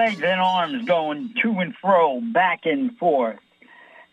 legs and arms going to and fro, back and forth.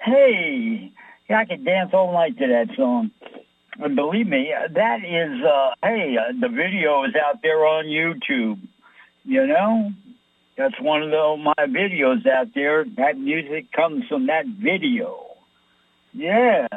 Hey, I could dance all night to that song. And believe me, that is, uh, hey, uh, the video is out there on YouTube. You know, that's one of the, my videos out there. That music comes from that video. Yeah.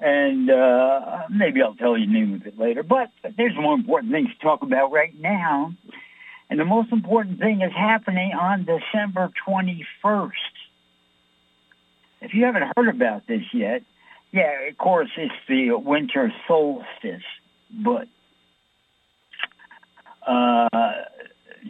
And uh, maybe I'll tell you the name of it later. But there's more important things to talk about right now. And the most important thing is happening on December 21st. If you haven't heard about this yet, yeah, of course, it's the winter solstice, but uh,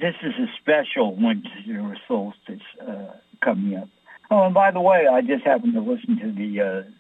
this is a special winter solstice uh, coming up. Oh, and by the way, I just happened to listen to the, uh,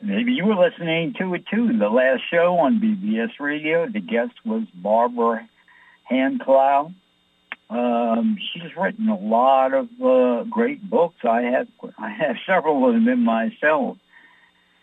maybe you were listening to it too, the last show on BBS Radio. The guest was Barbara Hand Clow. Um, she's written a lot of uh, great books. I have I have several of them in myself.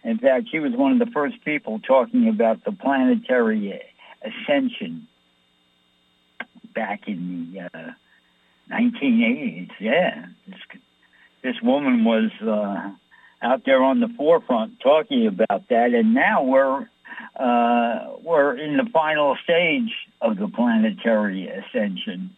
In fact, she was one of the first people talking about the planetary ascension back in the uh, 1980s. Yeah, this, this woman was uh, out there on the forefront talking about that, and now we're uh, we're in the final stage of the planetary ascension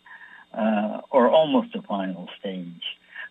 uh, or almost the final stage.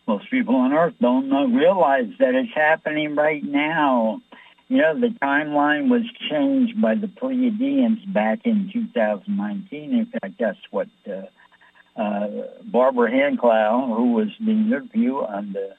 Most people on Earth don't know, realize that it's happening right now. You know, the timeline was changed by the Pleiadians back in 2019. In fact, that's what uh, uh, Barbara Hand Clow, who was the interview on the,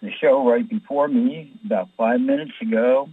the show right before me about five minutes ago,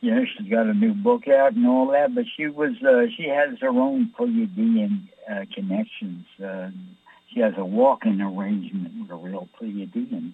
you know, she's got a new book out and all that, but she was, uh, she has her own Pleiadian uh, connections. Uh, she has a walking arrangement with a real Pleiadian.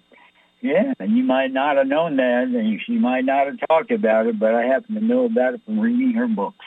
Yeah, and you might not have known that, and she might not have talked about it, but I happen to know about it from reading her books.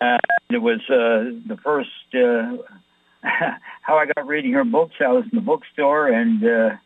Uh, it was uh, the first, uh, how I got reading her books. I was in the bookstore, and, uh,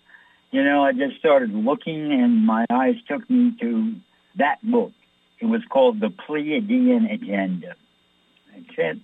you know, I just started looking, and my eyes took me to that book. It was called The Pleiadian Agenda. That's it.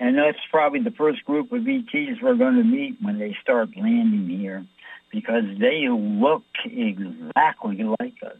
And that's probably the first group of ETs we're going to meet when they start landing here because they look exactly like us.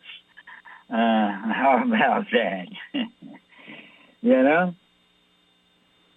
Uh, how about that? you know?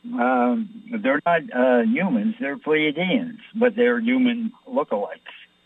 Um, they're not uh, humans, they're Pleiadians, but they're human lookalikes,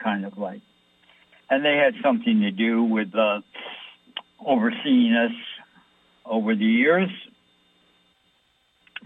kind of like. And they had something to do with uh, overseeing us over the years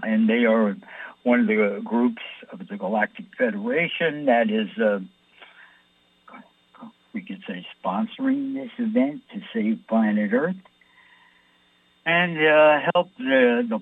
and they are one of the groups of the Galactic Federation that is, uh, we could say, sponsoring this event to save planet Earth and uh, help the, the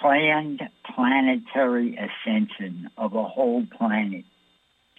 planned planetary ascension of a whole planet.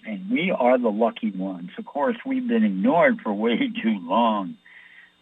And we are the lucky ones. Of course, we've been ignored for way too long.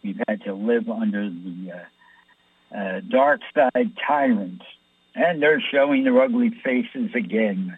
We've had to live under the uh, uh, dark side tyrants and they're showing their ugly faces again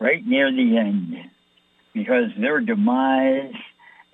right near the end because their demise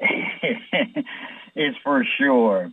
is for sure.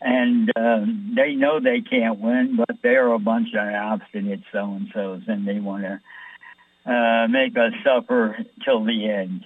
And uh, they know they can't win, but they're a bunch of obstinate so-and-sos, and they want to uh, make us suffer till the end.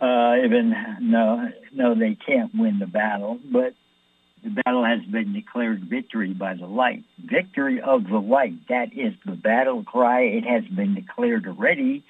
Uh, even no, no, they can't win the battle, but the battle has been declared victory by the light. Victory of the light. That is the battle cry. It has been declared already,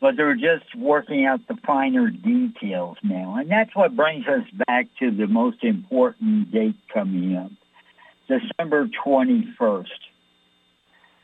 but they're just working out the finer details now. And that's what brings us back to the most important date coming up. December 21st.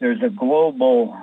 There's a global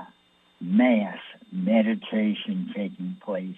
mass meditation taking place.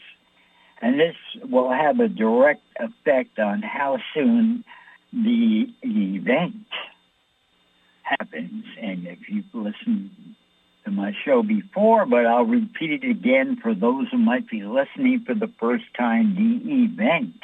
And this will have a direct effect on how soon the event happens. And if you've listened to my show before, but I'll repeat it again for those who might be listening for the first time, the event.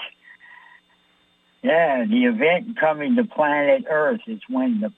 Yeah, the event coming to planet Earth is when the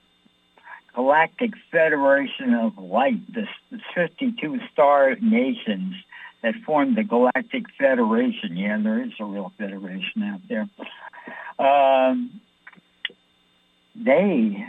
Galactic Federation of Light, the 52 star nations that form the Galactic Federation, yeah, there is a real federation out there, um, they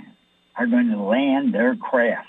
are going to land their craft.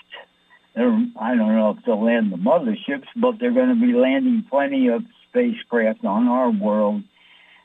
They're, I don't know if they'll land the motherships, but they're going to be landing plenty of spacecraft on our world,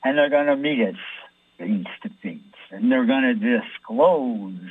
and they're going to meet us face to face, and they're going to disclose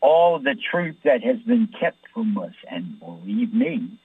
all the truth that has been kept from us. And believe me,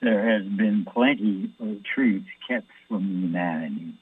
there has been plenty of truth kept from humanity.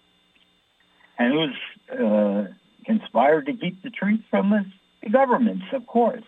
And who's uh, conspired to keep the truth from us? The governments, of course.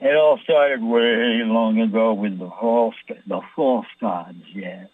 It all started way long ago with the false, the false gods, yeah.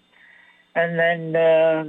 And then uh,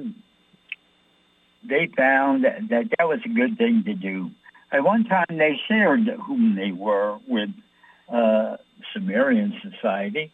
they found that, that was a good thing to do. At one time, they shared whom they were with uh, Sumerian society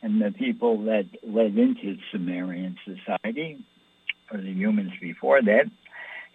and the people that led into Sumerian society, or the humans before that.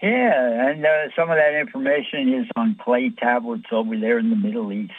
Yeah, and uh, some of that information is on clay tablets over there in the Middle East,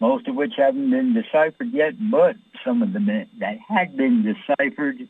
most of which haven't been deciphered yet, but some of them that had been deciphered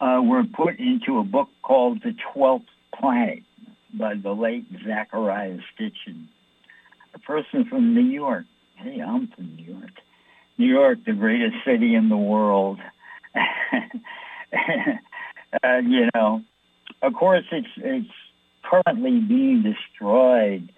uh, were put into a book called The Twelfth Planet by the late Zecharia Sitchin, a person from New York. Hey, I'm from New York. New York, the greatest city in the world. uh, you know, of course, it's it's currently being destroyed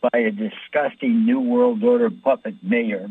by a disgusting New World Order puppet mayor.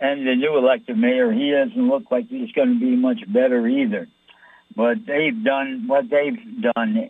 And the new elected mayor, he doesn't look like he's going to be much better either. But they've done what they've done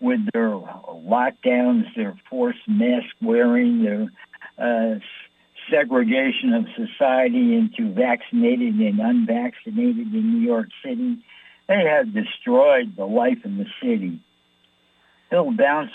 with their lockdowns, their forced mask wearing, their uh, segregation of society into vaccinated and unvaccinated in New York City. They have destroyed the life in the city. He'll bounce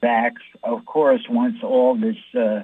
back, of course, once all this uh,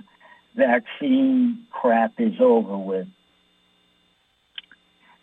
vaccine crap is over with.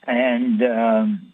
And um,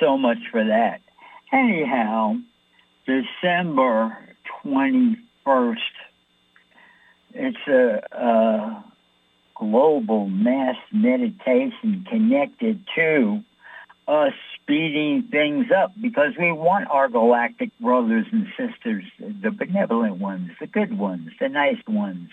so much for that. Anyhow, December 21st, it's a, a global mass meditation connected to us speeding things up because we want our galactic brothers and sisters, the benevolent ones, the good ones, the nice ones,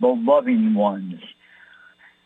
the loving ones,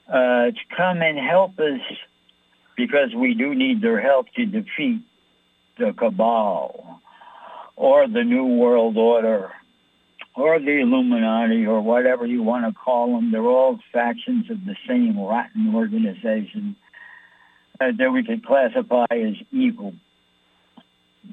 uh, to come and help us because we do need their help to defeat the cabal or the New World Order or the Illuminati or whatever you want to call them. They're all factions of the same rotten organization that we could classify as evil.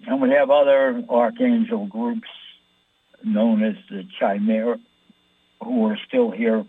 And we have other archangel groups known as the Chimera who are still here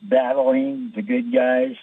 battling the good guys,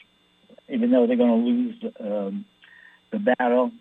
even though they're going to lose um, the battle.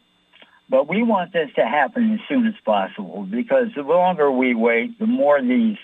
But we want this to happen as soon as possible because the longer we wait, the more these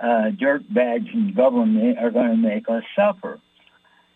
uh, dirtbags in government are going to make us suffer.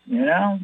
You know?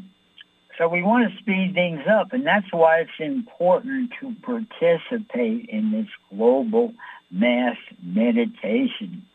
So we want to speed things up, and that's why it's important to participate in this global mass meditation.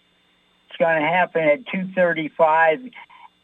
It's going to happen at 2.35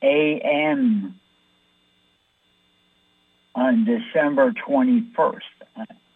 a.m. on December 21st.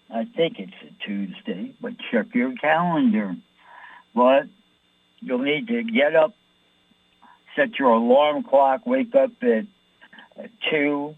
I think it's a Tuesday, but check your calendar. But you'll need to get up, set your alarm clock, wake up at 2,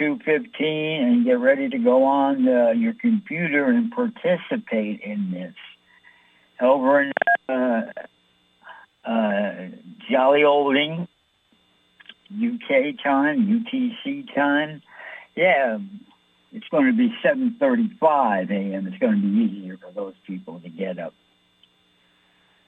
2.15, and get ready to go on uh, your computer and participate in this. Over in uh, uh, Jolly Old England, UK time, UTC time, yeah, it's going to be 7.35 a.m. It's going to be easier for those people to get up.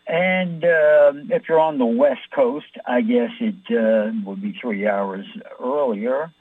And uh, if you're on the West Coast, I guess it uh, would be three hours earlier,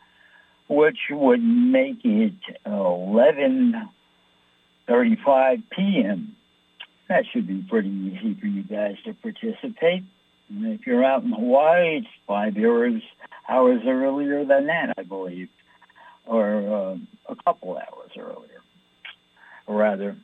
which would make it 11.35 p.m. That should be pretty easy for you guys to participate. And if you're out in Hawaii, it's five hours, hours earlier than that, I believe, or uh, a couple hours earlier. Or rather,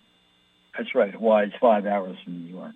that's right, Hawaii's five hours from New York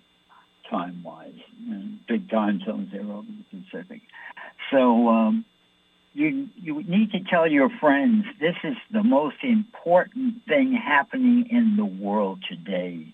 time-wise. And big time zones there over the Pacific. So um, you you need to tell your friends this is the most important thing happening in the world today.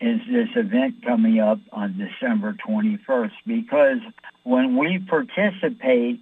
is this event coming up on December 21st because when we participate,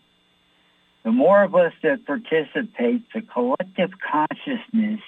the more of us that participate, the collective consciousness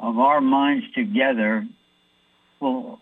of our minds together will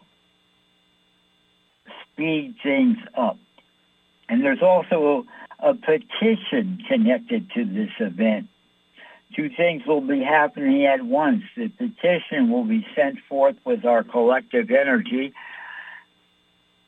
speed things up. And there's also a petition connected to this event. Two things will be happening at once. The petition will be sent forth with our collective energy.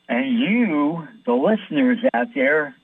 And you, the listeners out there,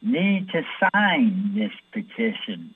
need to sign this petition.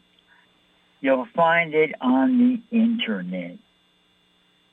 You'll find it on the internet.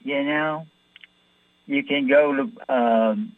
You know, you can go to, um,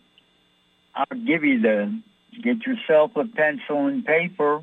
I'll give you the Get yourself a pencil and paper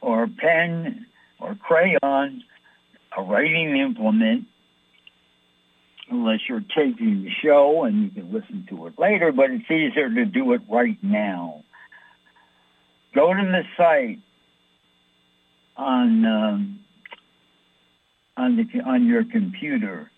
or a pen or crayon, a writing implement, unless you're taping the show and you can listen to it later, but it's easier to do it right now. Go to the site on um, on the on your computer,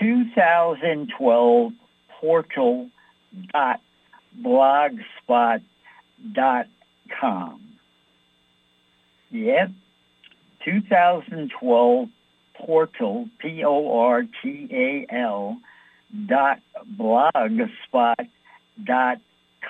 2012 portal dot blogspot dot com. Yep. 2012 portal, P-O-R-T-A-L dot blogspot dot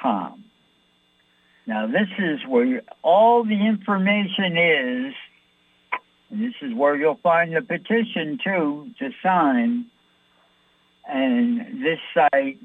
com. Now this is where all the information is. this is where you'll find the petition too to sign. And this site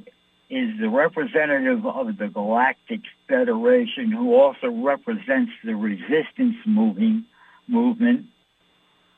is the representative of the Galactic Federation who also represents the resistance moving, movement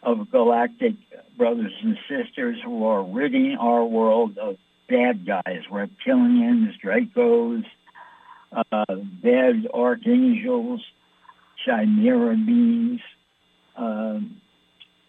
of galactic brothers and sisters who are ridding our world of bad guys, reptilians, Dracos, uh, bad archangels, chimera beings, um,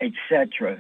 etc.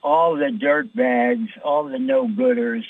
All the dirt bags, all the no-gooders,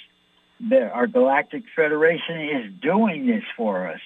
the, our Galactic Federation is doing this for us.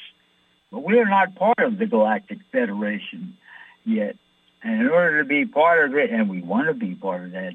But we are not part of the Galactic Federation yet. And in order to be part of it, and we want to be part of that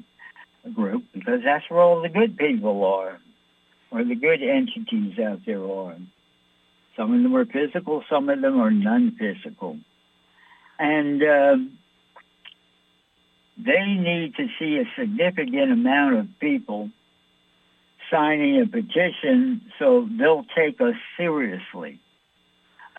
group, because that's where all the good people are, or the good entities out there are. Some of them are physical, some of them are non-physical. And um, they need to see a significant amount of people signing a petition so they'll take us seriously.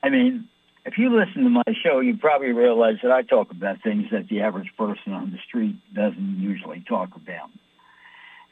I mean, if you listen to my show, you probably realize that I talk about things that the average person on the street doesn't usually talk about.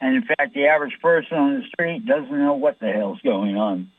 And in fact, the average person on the street doesn't know what the hell's going on.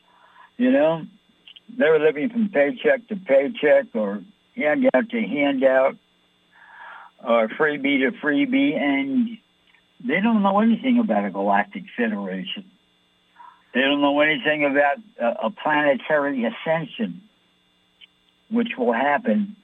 You know, they're living from paycheck to paycheck or handout to handout or freebie to freebie, and they don't know anything about a galactic federation. They don't know anything about a, a planetary ascension, which will happen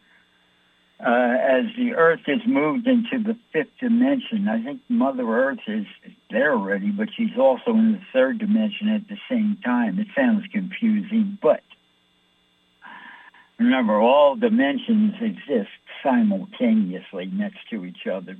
uh, as the Earth is moved into the fifth dimension. I think Mother Earth is there already, but she's also in the third dimension at the same time. It sounds confusing, but remember, all dimensions exist simultaneously next to each other.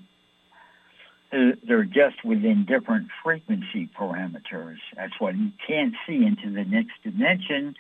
Uh, they're just within different frequency parameters. That's why you can't see into the next dimension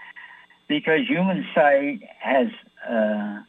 because human sight has uh,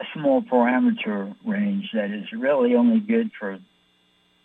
a small parameter range that is really only good for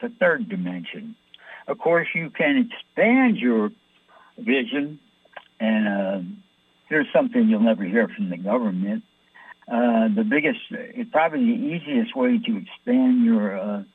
the third dimension. Of course, you can expand your vision, and uh, here's something you'll never hear from the government. Uh, the biggest, probably the easiest way to expand your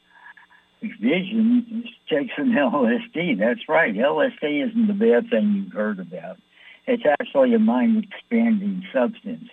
vision take some LSD. That's right. LSD isn't the bad thing you've heard about. It's actually a mind-expanding substance.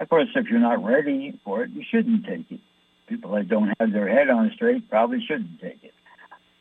Of course, if you're not ready for it, you shouldn't take it. People that don't have their head on straight probably shouldn't take it.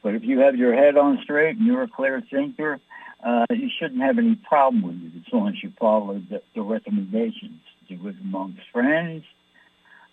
But if you have your head on straight and you're a clear thinker, uh, you shouldn't have any problem with it as long as you follow the, the recommendations. Do it amongst friends,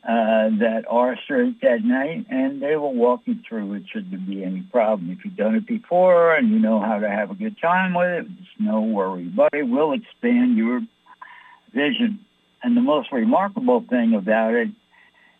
uh, that are straight that night, and they will walk you through it should there be any problem. If you've done it before and you know how to have a good time with it, it's no worry. But it will expand your vision. And the most remarkable thing about it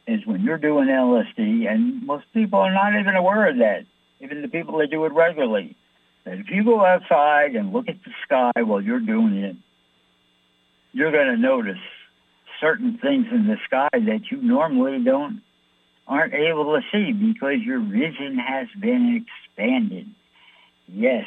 is when you're doing LSD, and most people are not even aware of that, even the people that do it regularly, that if you go outside and look at the sky while you're doing it, you're going to notice certain things in the sky that you normally don't aren't able to see because your vision has been expanded. Yes,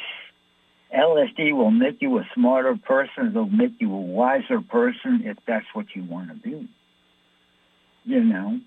LSD will make you a smarter person. It'll make you a wiser person if that's what you want to be. You know,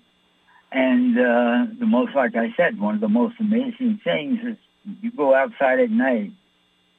and uh, the most, like I said, one of the most amazing things is you go outside at night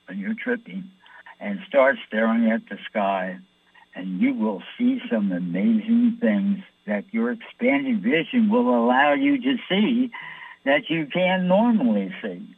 when you're tripping and start staring at the sky and you will see some amazing things that your expanded vision will allow you to see that you can't normally see.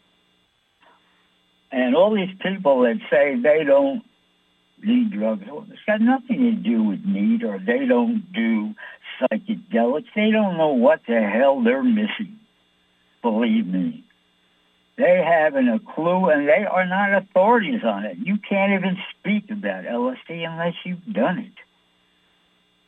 And all these people that say they don't need drugs, it's got nothing to do with need or they don't do psychedelics. They don't know what the hell they're missing. Believe me. They haven't a clue and they are not authorities on it. You can't even speak about LSD unless you've done it.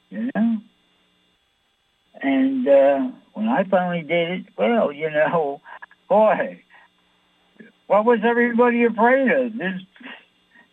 You know? And uh, when I finally did it, well, you know, boy, what was everybody afraid of? This,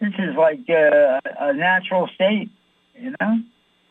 this is like uh, a natural state, you know?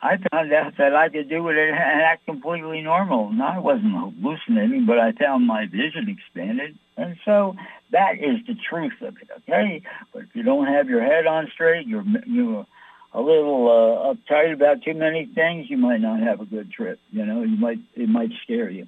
I found out that I could do it and act completely normal. No, I wasn't hallucinating, but I found my vision expanded. And so that is the truth of it, okay? But if you don't have your head on straight, you're, you're a little uh, uptight about too many things, you might not have a good trip. You know, you might it might scare you.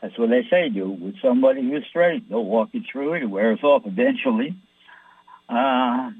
That's what they say. Do with somebody who's straight. They'll walk you through it. It wears off eventually. Uh,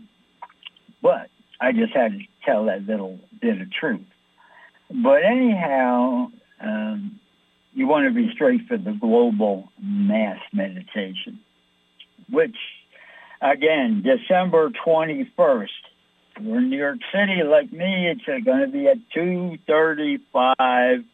but I just had to tell that little bit of truth. But anyhow, um, you want to be straight for the global mass meditation, which, again, December 21st. We're in New York City like me. It's uh, going to be at 2.35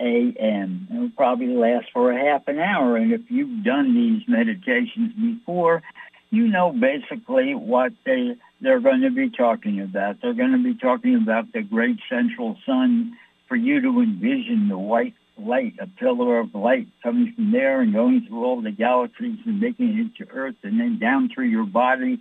a.m. It'll probably last for a half an hour. And if you've done these meditations before, you know basically what they they're going to be talking about. They're going to be talking about the great central sun for you to envision the white light, a pillar of light coming from there and going through all the galaxies and making it to Earth and then down through your body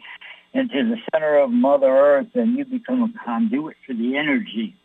into the center of Mother Earth and you become a conduit for the energy.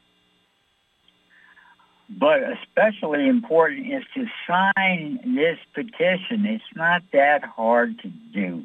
But especially important is to sign this petition. It's not that hard to do.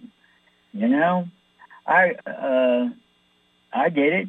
You know, I uh, I did it,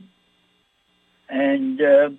and uh,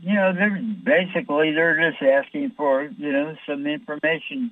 you know, they're basically they're just asking for you know some information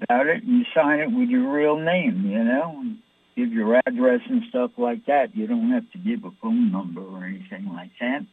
about it, and you sign it with your real name. You know, and give your address and stuff like that. You don't have to give a phone number or anything like that.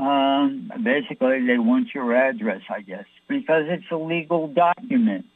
Um, basically, they want your address, I guess, because it's a legal document.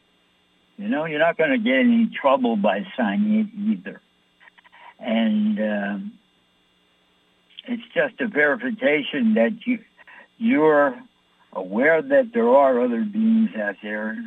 You know, you're not going to get any trouble by signing it either. And um, it's just a verification that you you're aware that there are other beings out there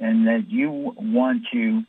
and that you want to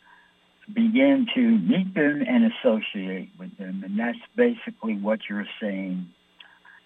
begin to meet them and associate with them. And that's basically what you're saying.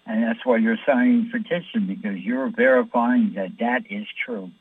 And that's why you're signing petition because you're verifying that that is true.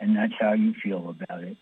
And that's how you feel about it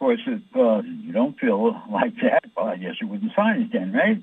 course, if uh, you don't feel like that, well, I guess you wouldn't sign it then, right?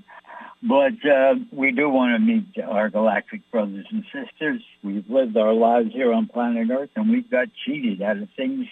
But uh, we do want to meet our galactic brothers and sisters. We've lived our lives here on planet Earth, and we've got cheated out of things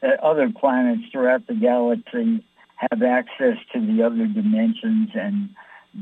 that other planets throughout the galaxy have access to the other dimensions and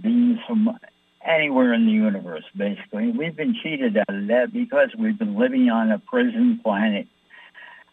beings from anywhere in the universe, basically. We've been cheated out of that because we've been living on a prison planet,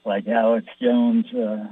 like Alex Jones uh,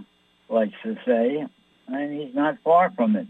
likes to say, and he's not far from it.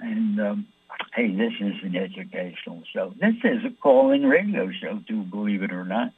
And um, hey, this is an educational show. This is a call-in radio show, too, believe it or not.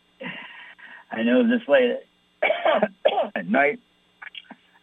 I know this late at night,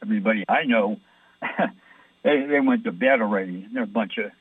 everybody I know, they, they went to bed already. They're a bunch of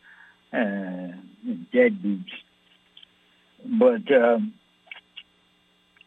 uh, deadbeats. But um,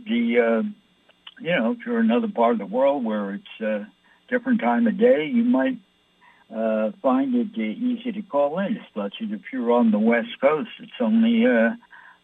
the, uh, you know, if you're another part of the world where it's uh, different time of day, you might uh, find it uh, easy to call in, especially if you're on the West Coast. It's only uh,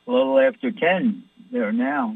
a little after 10 there now.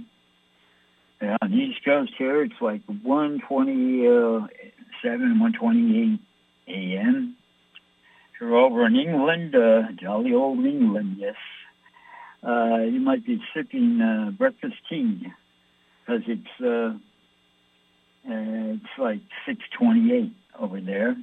And on the East Coast here, it's like 1.27 7, 128 a.m. If you're over in England, uh, jolly old England, yes, uh, you might be sipping uh, breakfast tea because it's uh, uh, it's like 6:28 over there.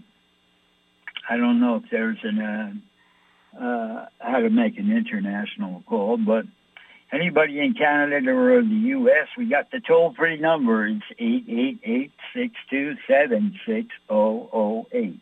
I don't know if there's an uh, uh, how to make an international call, but anybody in Canada or the U.S., we got the toll-free number. It's eight eight eight six two seven six zero zero eight.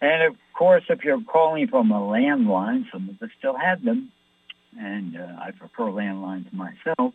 And of course, if you're calling from a landline, some of us still have them, and uh, I prefer landlines myself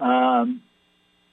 um,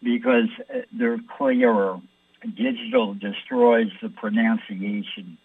because they're clearer. Digital destroys the pronunciation.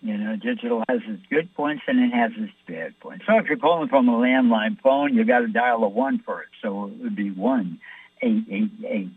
You know, digital has its good points and it has its bad points. So if you're calling from a landline phone, you've got to dial a one first. So it would be one eight eight eight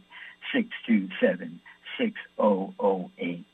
six two seven six zero zero eight,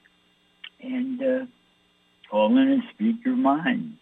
and uh, call in and speak your mind.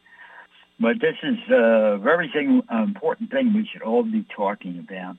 But this is a very thing, important thing we should all be talking about.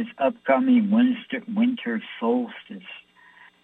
This upcoming winter, winter solstice.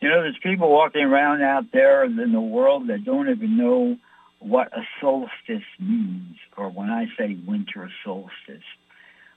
You know, there's people walking around out there in the world that don't even know what a solstice means, or when I say winter solstice.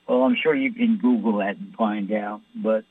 Well, I'm sure you can Google that and find out, but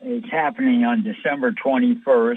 it's happening on December 21st,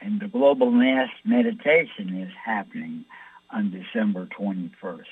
and the global mass meditation is happening on December 21st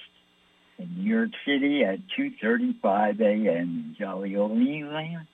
in New York City at 2.35 a.m. Jolly old England,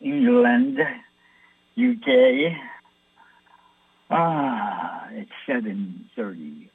England, UK. Ah, it's 7.35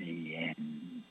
a.m.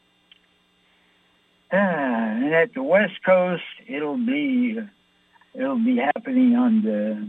Ah, and at the West Coast, it'll be it'll be happening on the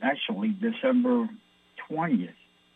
actually December 20th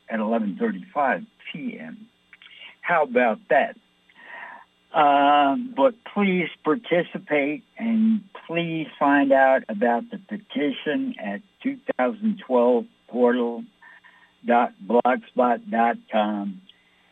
at 11:35 p.m. How about that? Uh, but please participate and please find out about the petition at 2012portal.blogspot.com.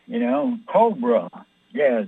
You know, Cobra, yeah,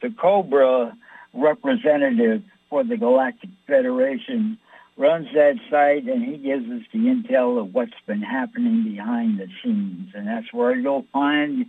the Cobra representative for the Galactic Federation runs that site and he gives us the intel of what's been happening behind the scenes. And that's where you'll find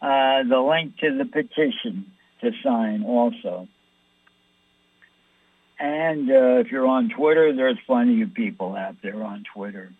uh, the link to the petition to sign also. And uh, if you're on Twitter, there's plenty of people out there on Twitter.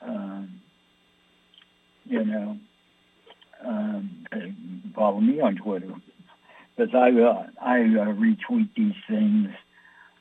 Um, you know, um, follow me on Twitter because I uh, I uh, retweet these things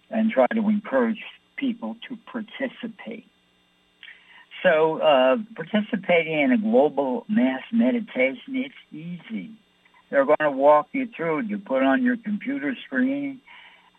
and try to encourage people to participate. So uh, participating in a global mass meditation, it's easy. They're going to walk you through it. You put on your computer screen,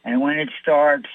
and when it starts,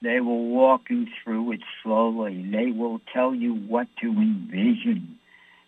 they will walk you through it slowly. They will tell you what to envision.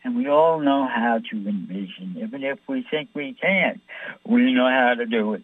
And we all know how to envision, even if we think we can't. We know how to do it.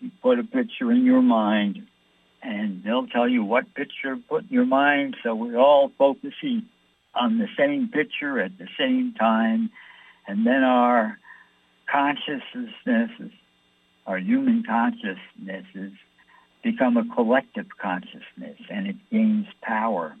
You put a picture in your mind, and they'll tell you what picture to put in your mind so we're all focusing on the same picture at the same time and then our consciousnesses our human consciousnesses become a collective consciousness and it gains power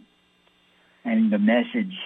and the message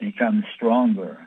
becomes stronger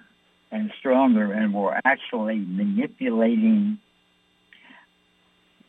and stronger and we're actually manipulating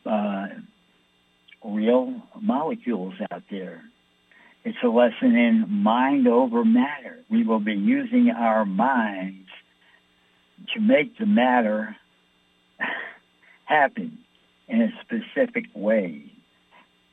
uh, real molecules out there. It's a lesson in mind over matter. We will be using our minds to make the matter happen in a specific way.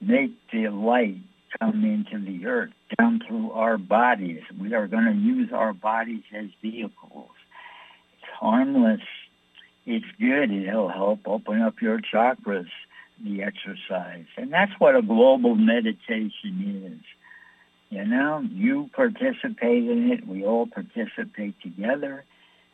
Make the light come into the earth down through our bodies. We are going to use our bodies as vehicles. It's harmless. It's good. It'll help open up your chakras the exercise. And that's what a global meditation is. You know, you participate in it, we all participate together,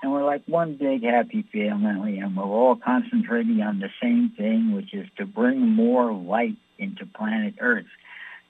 and we're like one big happy family, and we're all concentrating on the same thing, which is to bring more light into planet Earth,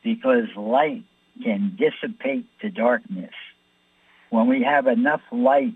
because light can dissipate the darkness. When we have enough light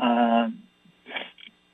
uh,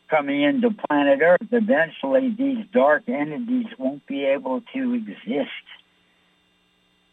coming into planet Earth, eventually these dark entities won't be able to exist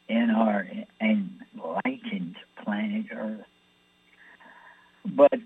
in our enlightened planet Earth. But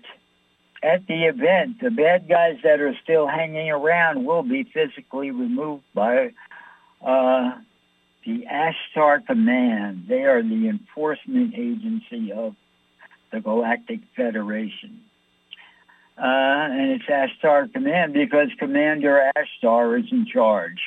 at the event, the bad guys that are still hanging around will be physically removed by uh, the Ashtar Command. They are the enforcement agency of the Galactic Federation. Uh, and it's Ashtar Command because Commander Ashtar is in charge.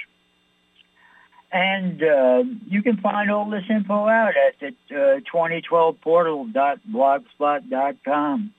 And uh, you can find all this info out at the uh, 2012portal.blogspot.com.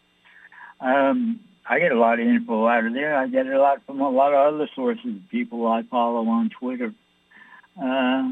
Um, I get a lot of info out of there. I get it a lot from a lot of other sources, people I follow on Twitter. Uh,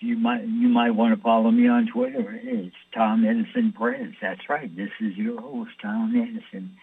you might you might want to follow me on Twitter. It's Tom Edison Prez. That's right. This is your host, Tom Edison.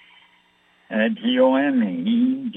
Uh, T-O-M-E-D-I-S-O-N.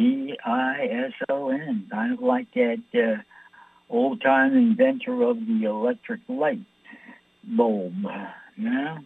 Kind of like that uh, old-time inventor of the electric light bulb. You know?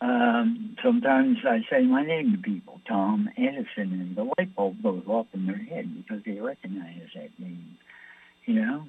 Um, sometimes I say my name to people, Tom Edison, and the light bulb goes off in their head because they recognize that name. You know,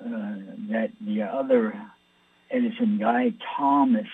uh, that the other Edison guy, Thomas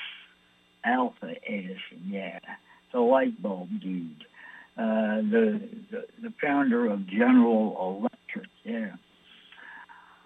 Alva Edison, yeah, the light bulb dude, uh, the, the the founder of General Electric, yeah.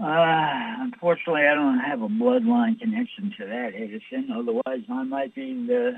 Uh, unfortunately, I don't have a bloodline connection to that Edison. Otherwise, I might be the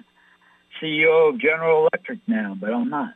CEO of General Electric now, but I'm not.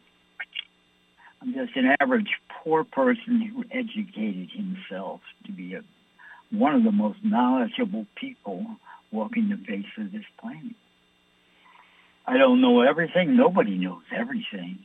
I'm just an average poor person who educated himself to be a, one of the most knowledgeable people walking the face of this planet. I don't know everything. Nobody knows everything.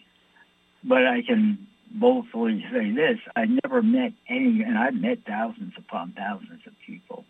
But I can boldly say this, I never met any, and I've met thousands upon thousands of people.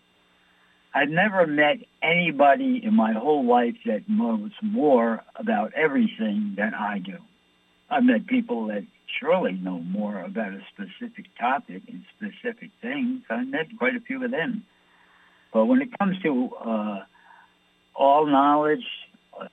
I've never met anybody in my whole life that knows more about everything than I do. I've met people that surely know more about a specific topic and specific things. I've met quite a few of them. But when it comes to uh, all knowledge, uh,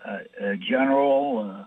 uh, general uh,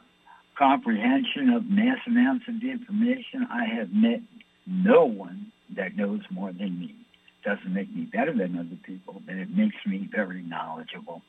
comprehension of mass amounts of information, I have met no one that knows more than me. Doesn't make me better than other people, but it makes me very knowledgeable.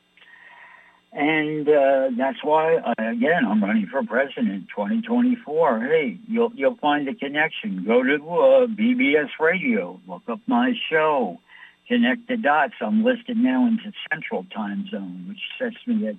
And uh, that's why, uh, again, I'm running for president 2024. Hey, you'll you'll find the connection. Go to uh, BBS Radio, look up my show, connect the dots. I'm listed now into Central Time Zone, which sets me at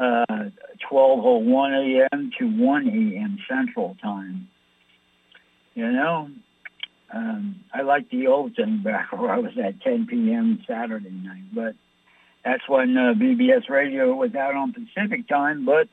uh, 12:01 a.m. to 1 a.m. Central Time. You know, um, I like the old thing back where I was at 10 p.m. Saturday night, but that's when uh, BBS Radio was out on Pacific Time. But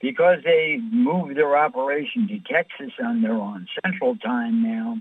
because they moved their operation to Texas and they're on Central Time now,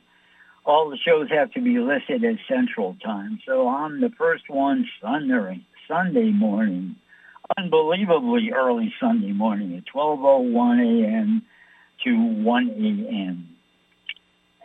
all the shows have to be listed as Central Time. So I'm the first one Sunday, Sunday morning unbelievably early Sunday morning at 12.01 a.m. to 1 a.m.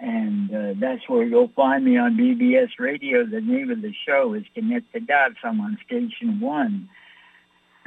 And uh, that's where you'll find me on BBS Radio. The name of the show is Connect the Dots. I'm on Station 1.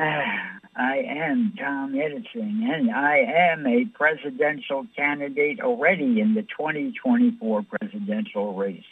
I am Tom Edison, and I am a presidential candidate already in the 2024 presidential race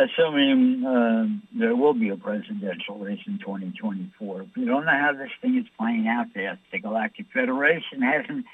assuming uh, there will be a presidential race in 2024. We don't know how this thing is playing out there. The Galactic Federation hasn't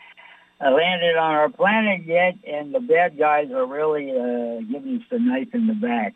uh, landed on our planet yet, and the bad guys are really uh, giving us the knife in the back.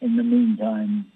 In the meantime,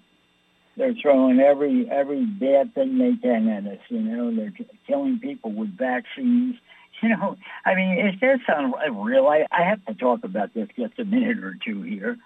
they're throwing every every bad thing they can at us. You know, they're killing people with vaccines. You know, I mean, is this unreal? I, I have to talk about this just a minute or two here.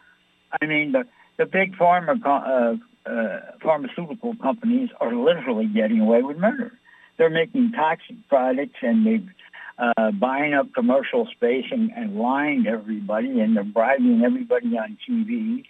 I mean, the the big pharma uh, uh, pharmaceutical companies are literally getting away with murder. They're making toxic products and they're uh, buying up commercial space and, and lying to everybody, and they're bribing everybody on TV,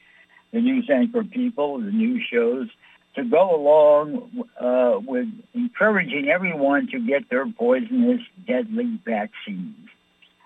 the news anchor people, the news shows, to go along uh, with encouraging everyone to get their poisonous, deadly vaccines.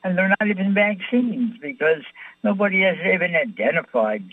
And they're not even vaccines because nobody has even identified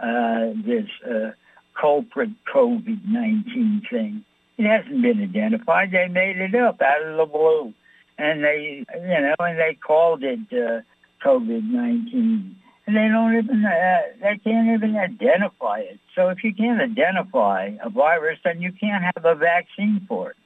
this uh, culprit COVID-19 thing. It hasn't been identified. They made it up out of the blue. And they, you know, and they called it uh, COVID-19. and they don't even uh, they can't even identify it. So if you can't identify a virus, then you can't have a vaccine for it.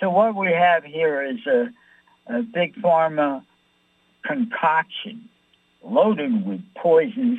So what we have here is a, a big pharma concoction loaded with poisons,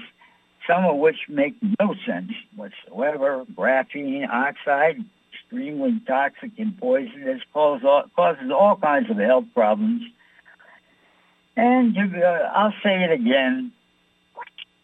some of which make no sense whatsoever. Graphene oxide, extremely toxic and poisonous, causes all, causes all kinds of health problems. And uh, I'll say it again,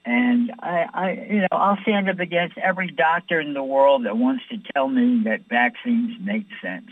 and I, I, you know, I'll stand up against every doctor in the world that wants to tell me that vaccines make sense.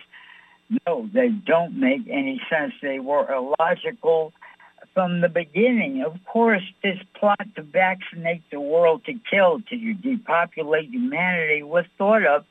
No, they don't make any sense. They were illogical from the beginning. Of course, this plot to vaccinate the world to kill, to depopulate humanity was thought of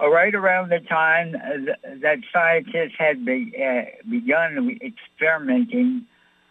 right around the time that scientists had be, uh, begun experimenting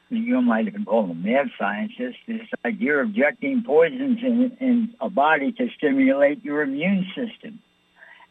you might even call them mad scientists, this idea of injecting poisons in, in a body to stimulate your immune system.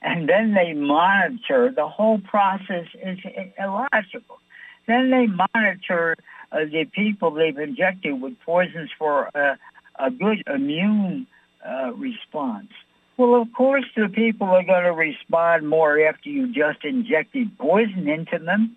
And then they monitor, the whole process is illogical. Then they monitor uh, the people they've injected with poisons for a good immune uh, response. Well, of course, the people are going to respond more after you just injected poison into them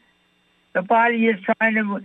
the body is trying to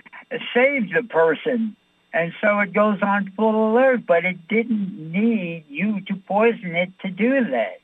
save the person. And so it goes on full alert, but it didn't need you to poison it to do that.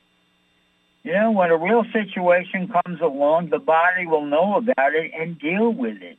You know, when a real situation comes along, the body will know about it and deal with it.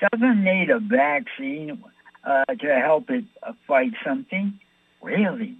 Doesn't need a vaccine uh, to help it uh, fight something. Really?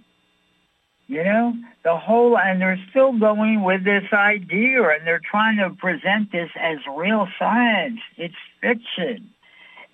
You know, the whole, and they're still going with this idea and they're trying to present this as real science. It's fiction.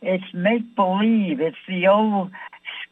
It's make-believe. It's the old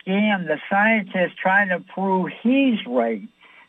scam, the scientist trying to prove he's right,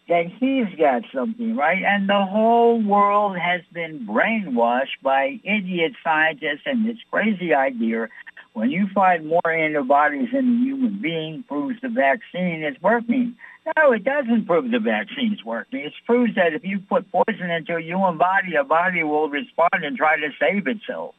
that he's got something right. And the whole world has been brainwashed by idiot scientists and this crazy idea when you find more antibodies in a human being proves the vaccine is working. No, it doesn't prove the vaccine's working. It proves that if you put poison into a human body, a body will respond and try to save itself.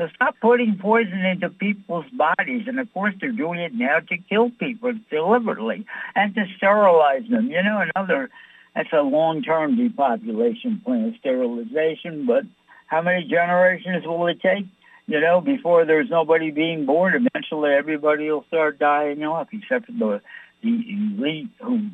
So stop putting poison into people's bodies. And of course, they're doing it now to kill people deliberately and to sterilize them. You know, another, that's a long-term depopulation plan, sterilization. But how many generations will it take? You know, before there's nobody being born, eventually everybody will start dying off, except for the the elite who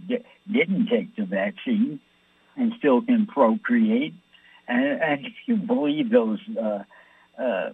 didn't take the vaccine and still can procreate. And, and if you believe those uh, uh,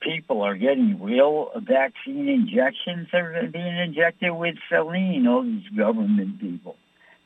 people are getting real vaccine injections, they're being injected with saline. All these government people,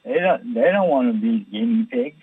they don't they don't want to be guinea pigs.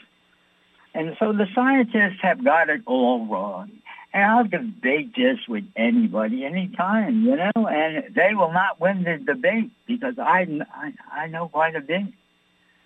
And so the scientists have got it all wrong. And I'll debate this with anybody, anytime, you know, and they will not win the debate because I, I, I know quite a bit.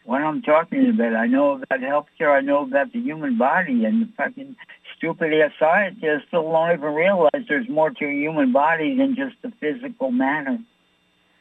What I'm talking about, I know about healthcare, I know about the human body, and the fucking stupid ass scientists still don't even realize there's more to a human body than just the physical matter.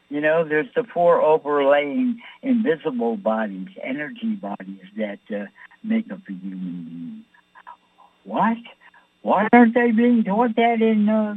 You know, there's the four overlaying invisible bodies, energy bodies that uh, make up a human being. What? Why aren't they being taught that in uh,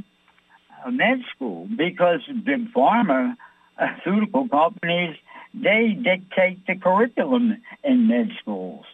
med school? Because big pharma, pharmaceutical companies, they dictate the curriculum in med schools.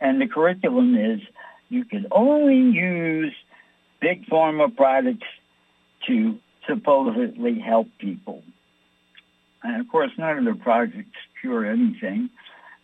And the curriculum is you can only use big pharma products to supposedly help people. And of course, none of the products cure anything.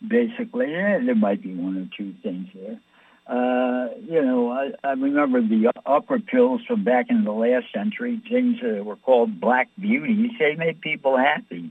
Basically, yeah, there might be one or two things there. Uh, you know, I, I remember the upper pills from back in the last century, things that were called black beauties. They made people happy.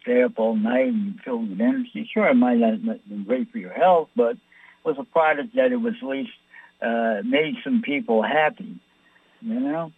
Stay up all night and filled with energy. Sure, it might not be great for your health, but was a product that it was at least uh, made some people happy, you know?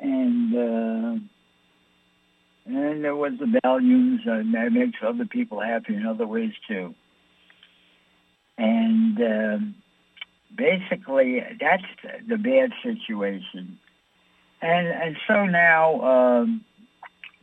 And, uh, and there was the Valiums that makes other people happy in other ways too. And um, basically, that's the bad situation. And and so now um,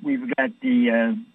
we've got the uh,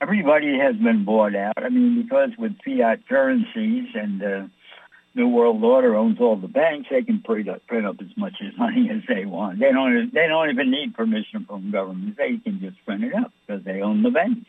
everybody has been bought out. I mean, because with fiat currencies and uh, New World Order owns all the banks. They can print up, print up as much as money as they want. They don't. They don't even need permission from government. They can just print it up because they own the banks.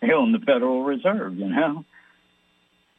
They own the Federal Reserve. You know.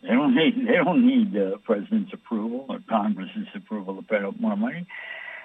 They don't need. They don't need the president's approval or Congress's approval to print up more money.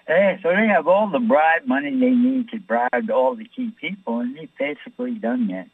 Hey, so they have all the bribe money they need to bribe all the key people, and they've basically done that.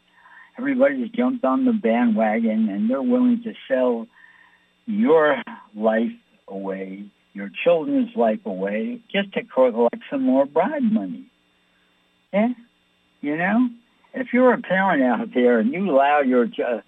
Everybody's jumped on the bandwagon, and they're willing to sell your life away, your children's life away, just to collect some more bribe money. Yeah, you know, if you're a parent out there and you allow your uh,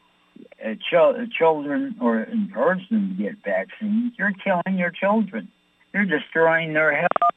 ch- children or encourage them to get vaccines, you're killing your children. You're destroying their health.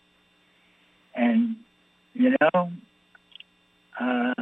And you know, uh,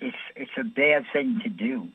it's it's a bad thing to do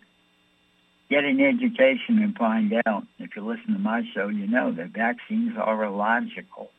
get an education and find out. If you listen to my show, you know that vaccines are illogical.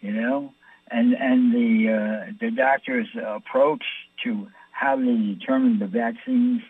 You know, and and the uh, the doctor's approach to how they determine the vaccines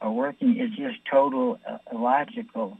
are working is just total uh, illogical.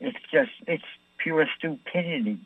It's just it's pure stupidity.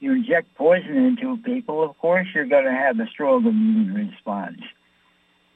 You inject poison into people, of course you're going to have a strong immune response.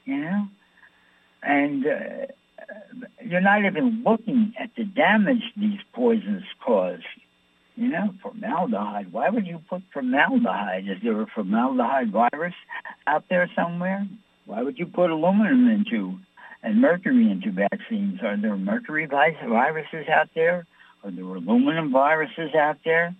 You know, and uh, you're not even looking at the damage these poisons cause. You know, formaldehyde. Why would you put formaldehyde? Is there a formaldehyde virus out there somewhere? Why would you put aluminum into and mercury into vaccines? Are there mercury viruses out there? Are there aluminum viruses out there?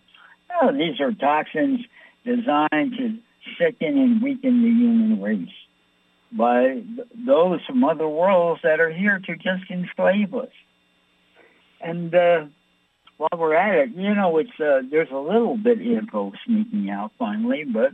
No, these are toxins designed to sicken and weaken the human race by those from other worlds that are here to just enslave us. And uh, while we're at it, you know, it's uh, there's a little bit of info sneaking out finally, but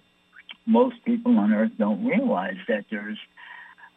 most people on Earth don't realize that there's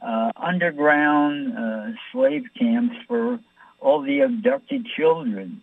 uh, underground uh, slave camps for all the abducted children,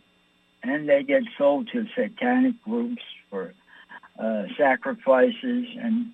and they get sold to satanic groups for uh, sacrifices and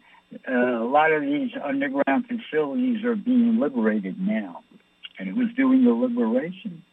uh, a lot of these underground facilities are being liberated now. And who's doing the liberation?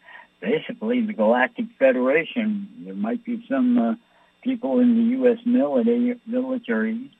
Basically, the Galactic Federation. There might be some uh, people in the U.S. military, military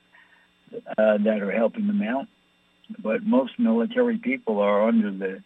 uh, that are helping them out. But most military people are under the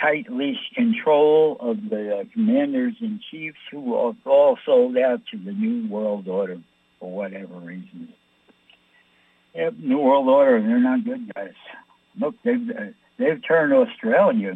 tight leash control of the uh, commanders in chiefs who are all sold out to the New World Order for whatever reasons. Yep, New World Order, they're not good guys. Look, they've uh, they've turned Australia.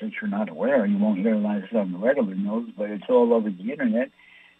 Case you're not aware, you won't hear a of stuff on the regular news, but it's all over the internet.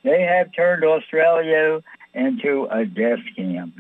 They have turned Australia into a death camp,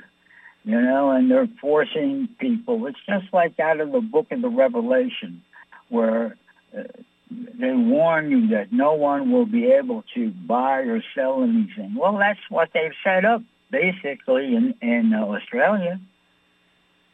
you know, and they're forcing people. It's just like out of the book of the Revelation, where uh, they warn you that no one will be able to buy or sell anything. Well, that's what they've set up basically in, in Australia.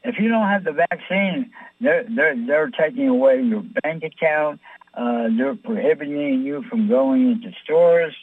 If you don't have the vaccine, they're, they're, they're taking away your bank account. Uh, they're prohibiting you from going into stores.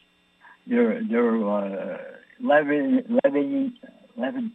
They're, they're uh, levying, levying, levying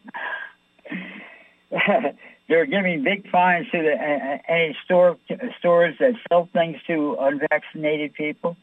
they're giving big fines to the, uh, any store stores that sell things to unvaccinated people.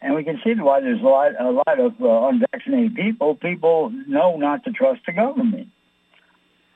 And we can see why there's a lot, a lot of uh, unvaccinated people. People know not to trust the government,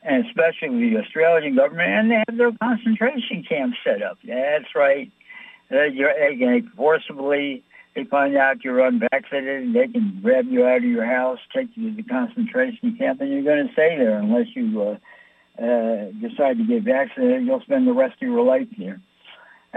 and especially the Australian government. And they have their concentration camps set up. That's right. You're, they can forcibly, they find out you're unvaccinated, they can grab you out of your house, take you to the concentration camp, and you're going to stay there unless you uh, uh, decide to get vaccinated. You'll spend the rest of your life here.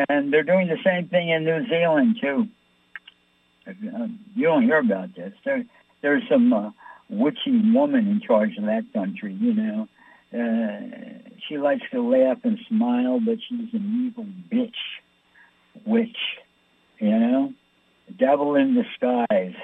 And they're doing the same thing in New Zealand, too. You don't hear about this. There, there's some uh, witchy woman in charge of that country. You know, uh, she likes to laugh and smile, but she's an evil bitch, witch. You know, devil in disguise,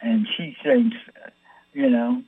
and she thinks, you know,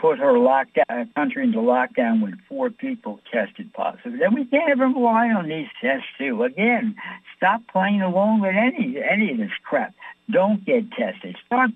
put her lockdown country into lockdown when four people tested positive. Then we can't even rely on these tests too. Again, stop playing along with any any of this crap. Don't get tested. Start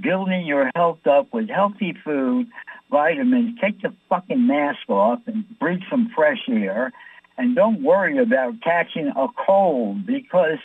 building your health up with healthy food, vitamins. Take the fucking mask off and breathe some fresh air. And don't worry about catching a cold because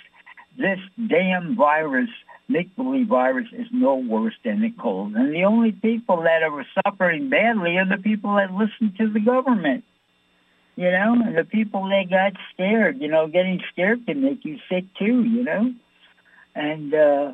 this damn virus make-believe virus is no worse than the cold. And the only people that are suffering badly are the people that listen to the government. You know, and the people that got scared, you know, getting scared can make you sick too, you know. And uh,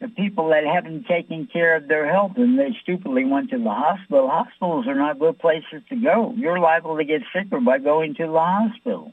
the people that haven't taken care of their health and they stupidly went to the hospital. Hospitals are not good places to go. You're liable to get sicker by going to the hospital.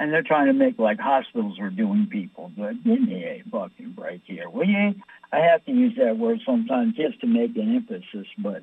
And they're trying to make like hospitals are doing people good. Give me a fucking break here, will you? I have to use that word sometimes just to make an emphasis, but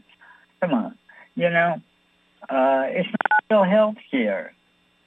come on. You know, uh, it's not real health care.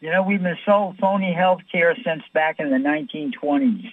You know, we've been sold phony health care since back in the 1920s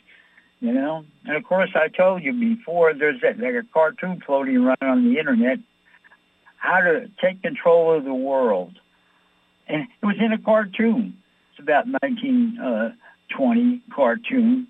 you know. And of course, I told you before, there's that like a cartoon floating around on the internet, how to take control of the world. And it was in a cartoon. It's about 1920 uh, cartoon.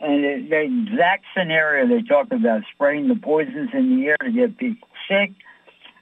And it, the exact scenario they talk about spraying the poisons in the air to get people sick.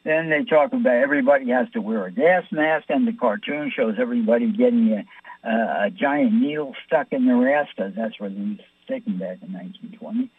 Then they talk about everybody has to wear a gas mask, and the cartoon shows everybody getting a, a, a giant needle stuck in their ass because that's where these taken back in 1920,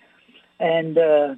and uh,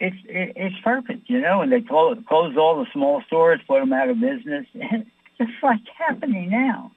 it's it, it's perfect, you know. And they close close all the small stores, put them out of business. it's like happening now.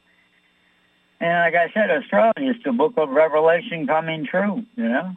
And like I said, Australia is the Book of Revelation coming true. You know,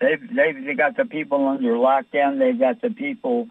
they've they've they got the people under lockdown. They've got the people,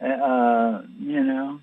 uh, you know,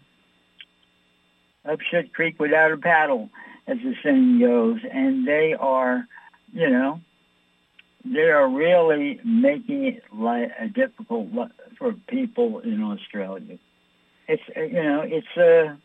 up shit creek without a paddle, as the saying goes. And they are you know, they are really making it like a difficult for people in Australia. It's you know it's a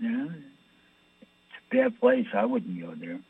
know it's a bad place. I wouldn't go there.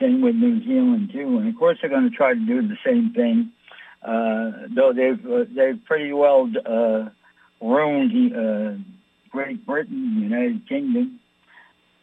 Same with New Zealand too, and of course they're going to try to do the same thing. Uh, though they've uh, they've pretty well uh, ruined uh, Great Britain, United Kingdom,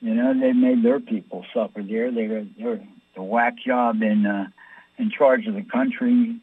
you know, they made their people suffer there. They were, they were the whack job in uh, in charge of the country.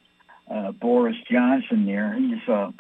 Uh, Boris Johnson there, he's uh,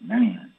man,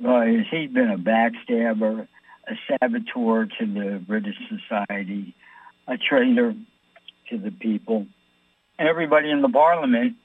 well, he's been a backstabber, a saboteur to the British society, a traitor to the people. Everybody in the parliament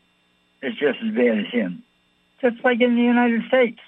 is just as bad as him, just like in the United States.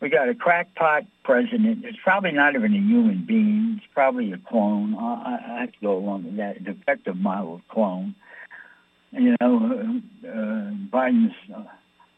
We got a crackpot president. It's probably not even a human being. It's probably a clone. I, I have to go along with that. A defective model of clone. You know, uh, uh, Biden's uh,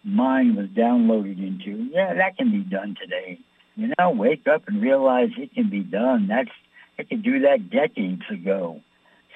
mind was downloaded into. Yeah, that can be done today. You know, wake up and realize it can be done. That's it could do that decades ago.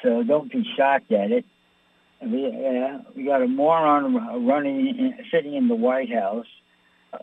So don't be shocked at it. We, uh, we got a moron running, sitting in the White House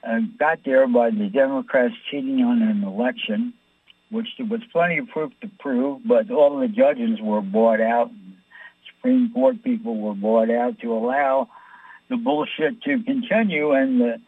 uh, got there by the Democrats cheating on an election, which there was plenty of proof to prove, but all the judges were bought out. Supreme Court people were bought out to allow the bullshit to continue and the,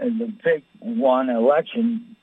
and the big one election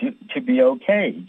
to, be okayed.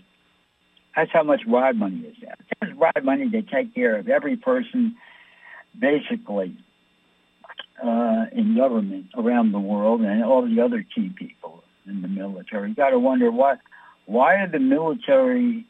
That's how much bribe money is that. There's bribe money to take care of every person, basically uh, in government around the world and all the other key people in the military. You got to wonder why why are the military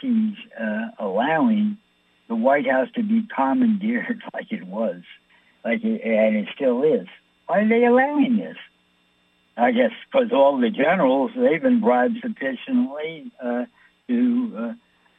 chiefs uh, allowing the White House to be commandeered like it was, like it, and it still is? Why are they allowing this? I guess because all the generals they've been bribed sufficiently uh, to uh,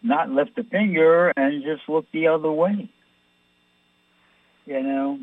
not lift a finger and just look the other way. You know,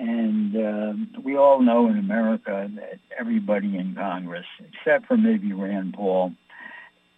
and uh, we all know in America that everybody in Congress, except for maybe Rand Paul,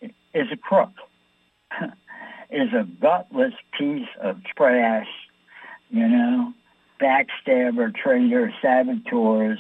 is a crook, is a gutless piece of trash, you know, backstabber, traitor, saboteurs.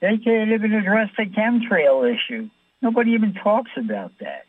They can't even address the chemtrail issue. Nobody even talks about that,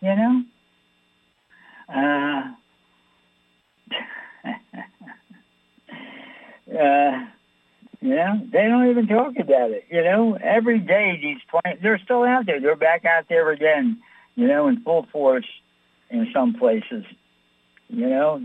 you know? Uh, uh, you know, they don't even talk about it. You know, every day these planes, they're still out there. They're back out there again, you know, in full force in some places. You know,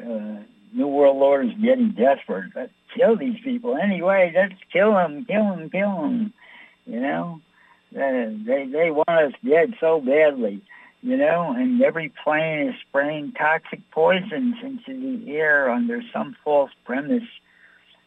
uh, New World Order is getting desperate. Let's kill these people anyway. Let's kill them, kill them, kill them. You know, they they want us dead so badly. you know, and every plane is spraying toxic poisons into the air under some false premise,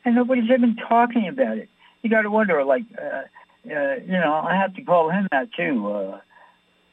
and nobody's even talking about it. You got to wonder, like, uh, uh, you know, I have to call him out too. Uh,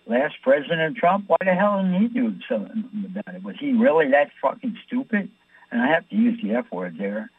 last President Trump, why the hell didn't he do something about it? Was he really that fucking stupid? And I have to use the F word there,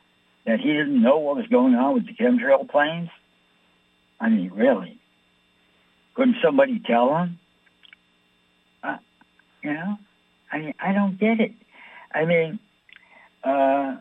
that he didn't know what was going on with the chemtrail planes. I mean, really? Couldn't somebody tell him? You know, I mean, I don't get it. I mean, uh,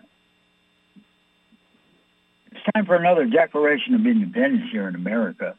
it's time for another Declaration of Independence here in America.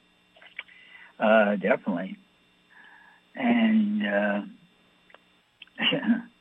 Uh, definitely. And uh,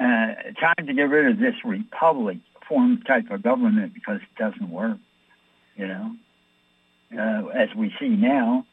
uh, time to get rid of this republic form type of government because it doesn't work. You know, uh, as we see now,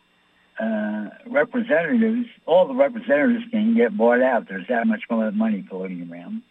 uh, representatives, all the representatives can get bought out. There's that much more money floating around.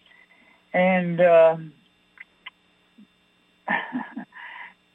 And uh,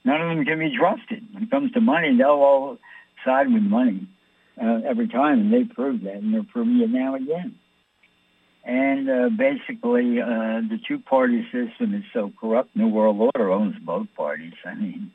none of them can be trusted. When it comes to money, they'll all side with money uh, every time, and they proved that, and they're proving it now again. And uh, basically, uh, the two-party system is so corrupt. New World Order owns both parties. I mean,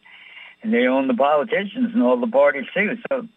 and they own the politicians and all the parties too. So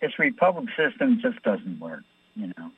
this republic system just doesn't work. You know,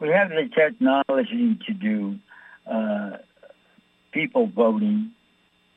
we have the technology to do uh, people voting.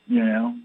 You know,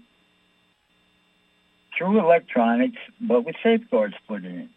through electronics, but with safeguards put in.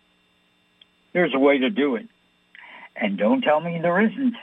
There's a way to do it, and don't tell me there isn't.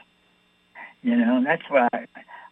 You know, that's why. I,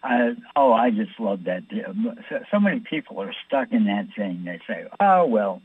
I, oh, I just love that. So, so many people are stuck in that thing. They say, "Oh well,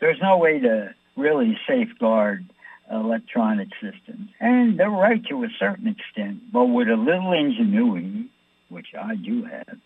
there's no way to really safeguard electronic systems. And they're right to a certain extent, but with a little ingenuity, which I do have,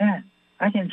yeah, I can,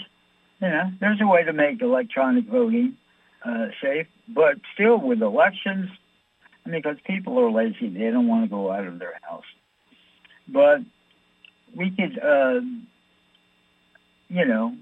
you know, there's a way to make electronic voting uh, safe, but still with elections, because people are lazy, they don't want to go out of their house. But we could, uh, you know,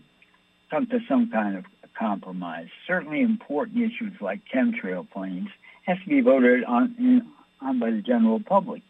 come to some kind of compromise. Certainly important issues like chemtrail planes have to be voted on, in, on by the general public.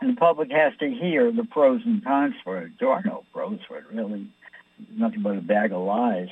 And the public has to hear the pros and cons for it. There are no pros for it, really. Nothing but a bag of lies.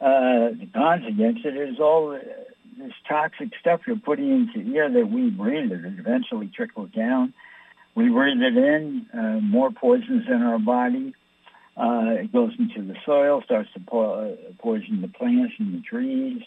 Uh, the cons against it is all this toxic stuff you're putting into the air that we breathe. It eventually trickles down. We breathe it in, uh, more poisons in our body. Uh, it goes into the soil, starts to po- uh, poison the plants and the trees.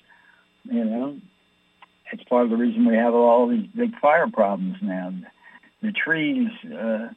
You know, it's part of the reason we have all these big fire problems now. The trees, uh,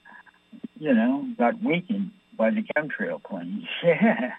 you know, got weakened by the chemtrail planes. yeah.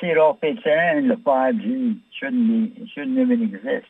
see, it all fits in. The 5G shouldn't be, shouldn't even exist.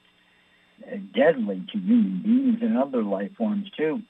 Uh, deadly to human beings and other life forms too,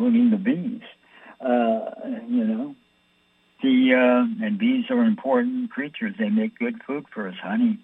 including the bees. Uh, you know, the uh, and bees are important creatures. They make good food for us, honey.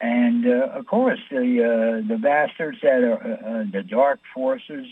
And uh, of course, the uh, the bastards that are uh, uh, the dark forces,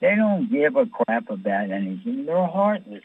they don't give a crap about anything. They're heartless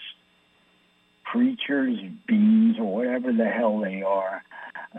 creatures, beings, or whatever the hell they are.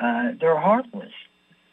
Uh, they're heartless.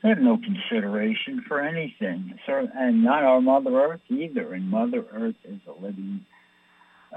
Have no consideration for anything, and not our Mother Earth either. And Mother Earth is a living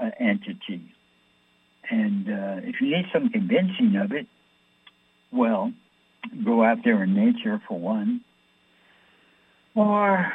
uh, entity. And uh, if you need some convincing of it, well, go out there in nature for one. Or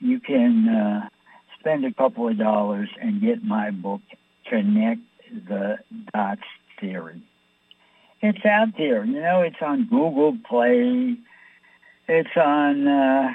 you can uh, spend a couple of dollars and get my book, Connect the Dots Theory. It's out there. You know, it's on Google Play. It's on uh,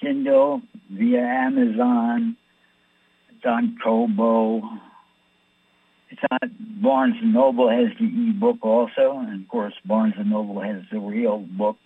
Kindle via Amazon. It's on Kobo it's on Barnes and Noble has the e-book also, and of course Barnes and Noble has the real book,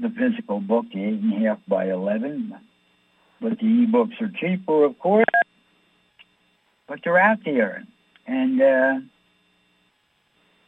the physical book, the eight and a half by eleven. But the e-books are cheaper, of course, but they're out there. And uh,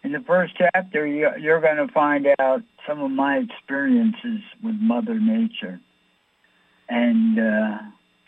in the first chapter, you're going to find out some of my experiences with Mother Nature and uh,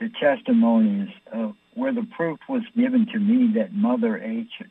the testimonies of where the proof was given to me that Mother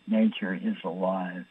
Nature is alive.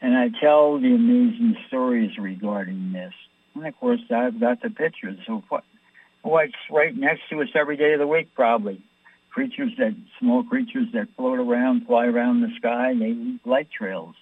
And I tell the amazing stories regarding this. And of course, I've got the pictures of what what's right next to us every day of the week, probably. Creatures that, small creatures that float around, fly around the sky, they leave light trails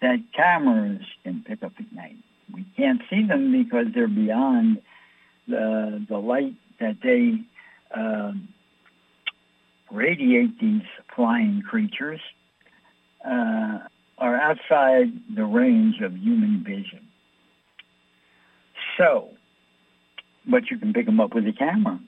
that cameras can pick up at night. We can't see them because they're beyond the, the light that they um, radiate these flying creatures uh, are outside the range of human vision. So, but you can pick them up with a camera.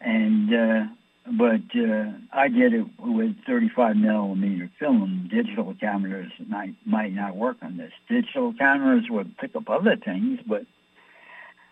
And, uh, but uh, I did it with 35 millimeter film. Digital cameras might, might not work on this. Digital cameras would pick up other things, but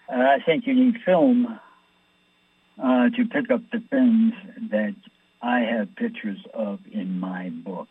uh, I think you need film uh, to pick up the things that I have pictures of in my book.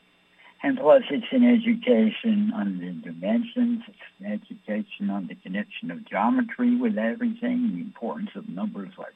And plus, it's an education on the dimensions. It's an education on the connection of geometry with everything, the importance of numbers like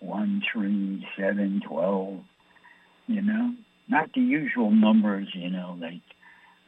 1, 3, 7, 12, you know. Not the usual numbers, you know, like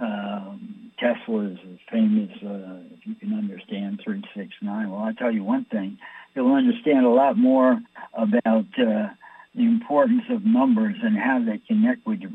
um, Tesla's famous, uh, if you can understand 369. Well, I'll tell you one thing. You'll understand a lot more about uh, the importance of numbers and how they connect with your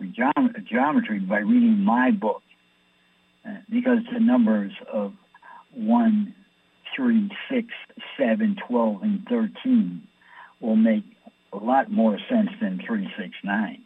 geometry by reading my book. Uh, because the numbers of 1, 3, 6, 7, 12, and 13 will make a lot more sense than 369.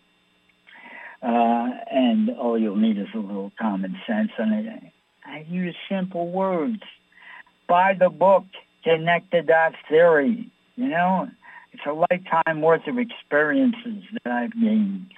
Uh, and all you'll need is a little common sense. And I, I use simple words. Buy the book, connect the dots theory. You know, it's a lifetime worth of experiences that I've gained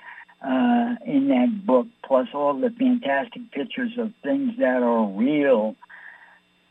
uh, in that book, plus all the fantastic pictures of things that are real.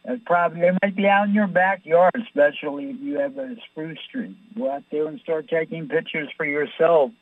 Uh, probably they might be out in your backyard, especially if you have a spruce tree. Go out there and start taking pictures for yourself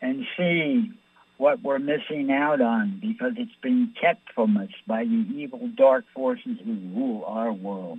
and see what we're missing out on because it's been kept from us by the evil dark forces who rule our world.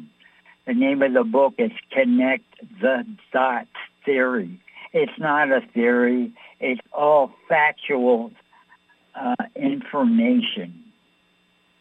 The name of the book is Connect the Dots Theory. It's not a theory. It's all factual uh, information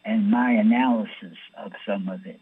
and my analysis of some of it,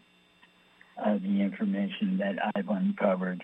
of the information that I've uncovered.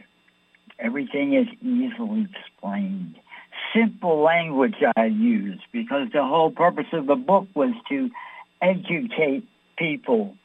Everything is easily explained. Simple language I use because the whole purpose of the book was to educate people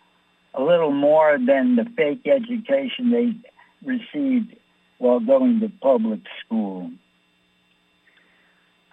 a little more than the fake education they received while going to public school.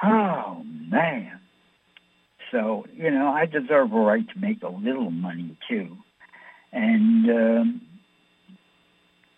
Oh, man. So, you know, I deserve a right to make a little money, too. And um,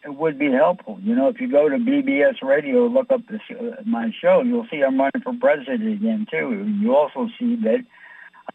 it would be helpful. You know, if you go to BBS Radio, look up this, uh, my show, you'll see I'm running for president again, too. You also see that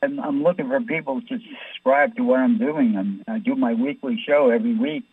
I'm, I'm looking for people to subscribe to what I'm doing. I'm, I do my weekly show every week.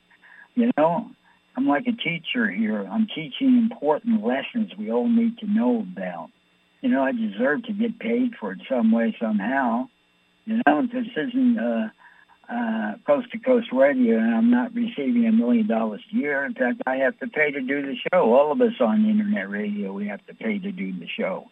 You know, I'm like a teacher here. I'm teaching important lessons we all need to know about. You know, I deserve to get paid for it some way, somehow. You know, this isn't uh, uh, coast to coast radio, and I'm not receiving a million dollars a year. In fact, I have to pay to do the show. All of us on internet radio, we have to pay to do the show,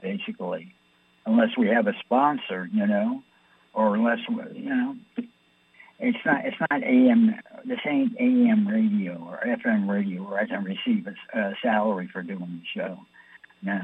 basically unless we have a sponsor, you know, or unless you know, it's not it's not AM. This ain't AM radio or FM radio where I can receive a, a salary for doing the show. No.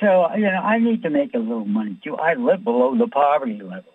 So you know, I need to make a little money too. I live below the poverty level.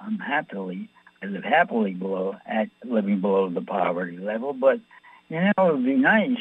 I'm happily I live happily below at living below the poverty level, but you know, it would be nice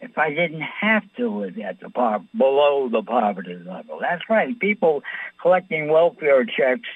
if I didn't have to live at the po- below the poverty level. That's right. People collecting welfare checks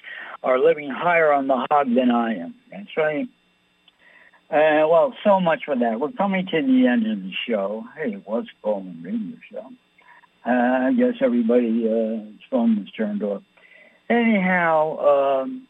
are living higher on the hog than I am. That's right. Uh, well, so much for that. We're coming to the end of the show. Hey, was Coleman Radio Show. Uh, I guess everybody's uh, phone was turned off. Anyhow, um,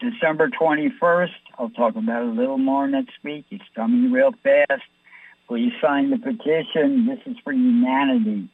December 21st, I'll talk about it a little more next week. It's coming real fast. Please sign the petition. This is for humanity.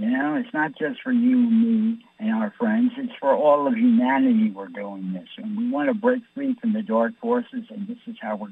You know, it's not just for you, and me, and our friends. It's for all of humanity we're doing this. And we want to break free from the dark forces, and this is how we're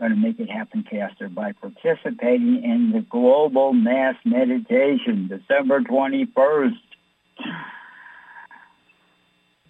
going to make it happen faster by participating in the global mass meditation, December 21st.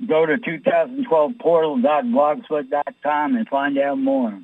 Go to 2012portal.blogspot.com and find out more.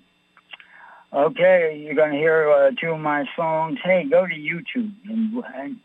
Okay, you're going to hear uh, two of my songs. Hey, go to YouTube and, and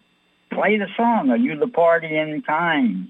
play the song. Are you the party in kind?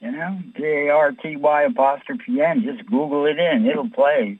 You know, P-A-R-T-Y apostrophe N. Just Google it in. It'll play.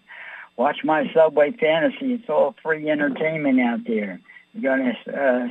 Watch my Subway Fantasy. It's all free entertainment out there. You're going to uh,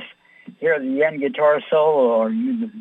hear the Yen guitar solo or you the,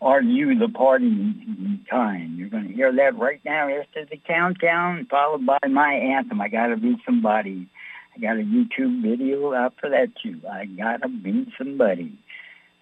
are you the party in kind? You're going to hear that right now after the countdown, followed by my anthem. I got to be somebody. I got a YouTube video out for that too. I got to be somebody.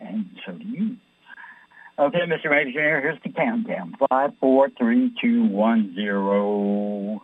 And so do you. Okay, Mr. Engineer, here's the countdown. Five, four, three, two, one, zero.